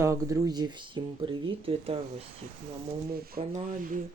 Так, друзі, всім привіт! Вітаю вас на моєму каналі.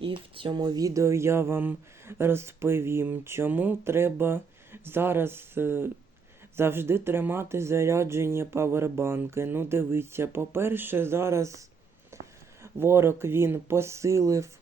І в цьому відео я вам розповім, чому треба зараз е, завжди тримати заряджені павербанки. Ну, дивіться, по-перше, зараз ворог він посилив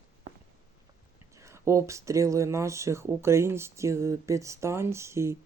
обстріли наших українських підстанцій.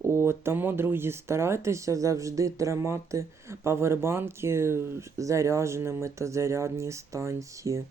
От, тому, друзі, старайтеся завжди тримати павербанки зарядженими та зарядні станції.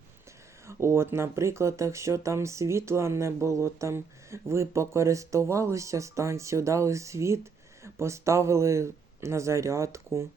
От, наприклад, якщо там світла не було, там ви покористувалися станцією, дали світ, поставили на зарядку.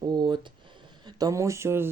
От. Тому що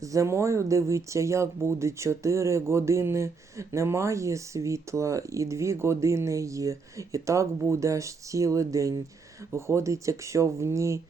зимою дивіться, як буде 4 години немає світла і 2 години є. І так буде аж цілий день. Виходить, якщо в ній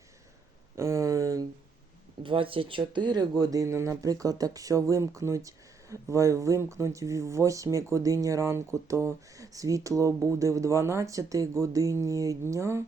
е, 24 години, наприклад, якщо вимкнуть, вимкнуть в 8 годині ранку, то світло буде в 12 годині дня.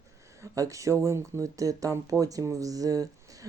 А якщо вимкнути там потім з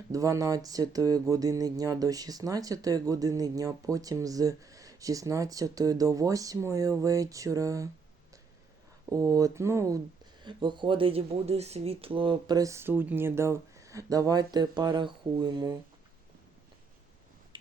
12 години дня до 16 години дня, потім з 16 до 8 вечора. От, ну, виходить, буде світло присутнє. Да, давайте порахуємо.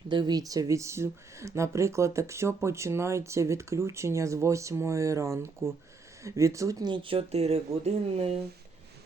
Дивіться, від, наприклад, якщо починається відключення з 8 ранку, відсутні 4 години,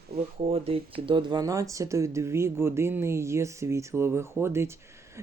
виходить до 12 2 години є світло, виходить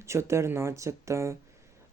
14.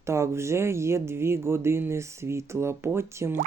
Так, вже є 2 години світла. Потім,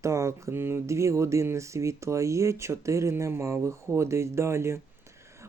так, 2 години світла є, 4 нема. Виходить далі.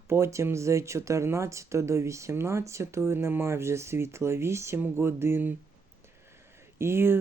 Потім з 14 до 18 немає вже світла 8 годин. І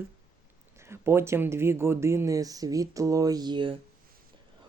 потім 2 години світло є.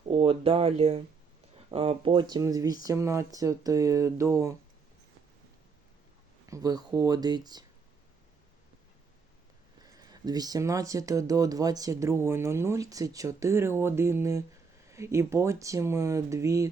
О, далі. Потім з 18 до виходить. З 18 до 22.00 це 4 години. І потім 2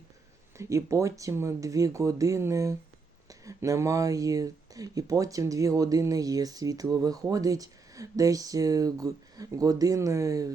і потім 2 години немає. І потім 2 години є світло. Виходить десь е, години,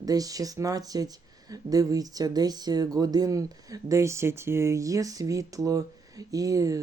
десь 16, дивіться, десь е, годин 10 є світло і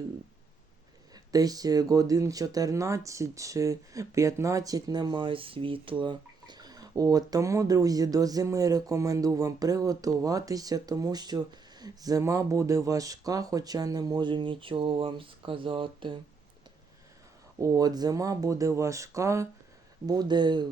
десь е, годин 14 чи 15 немає світла. От, тому, друзі, до зими рекомендую вам приготуватися, тому що зима буде важка, хоча не можу нічого вам сказати. От, зима буде важка, буде,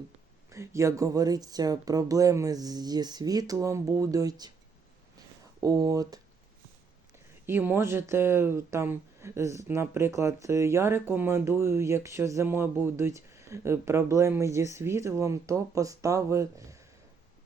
як говориться, проблеми зі світлом будуть. От. І можете там, наприклад, я рекомендую, якщо зимою будуть е, проблеми зі світлом, то поставити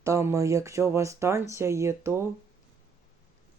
там, якщо у вас станція є, то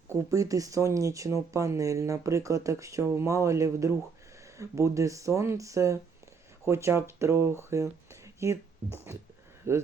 купити сонячну панель. Наприклад, якщо мало ли вдруг буде сонце, хоча б трохи, і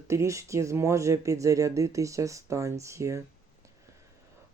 трішки зможе підзарядитися станція.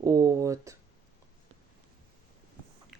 От.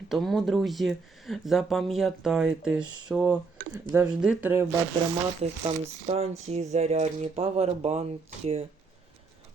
Тому, друзі, запам'ятайте, що завжди треба тримати там станції зарядні, павербанки.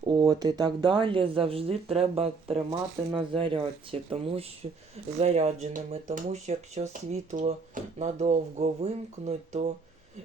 От і так далі. Завжди треба тримати на зарядці, тому що зарядженими, тому що якщо світло надовго вимкнуть, то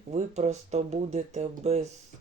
ви просто будете без,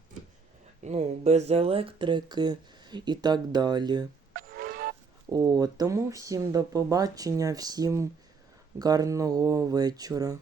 ну, без електрики і так далі. О, тому всім до побачення, всім гарного вечора.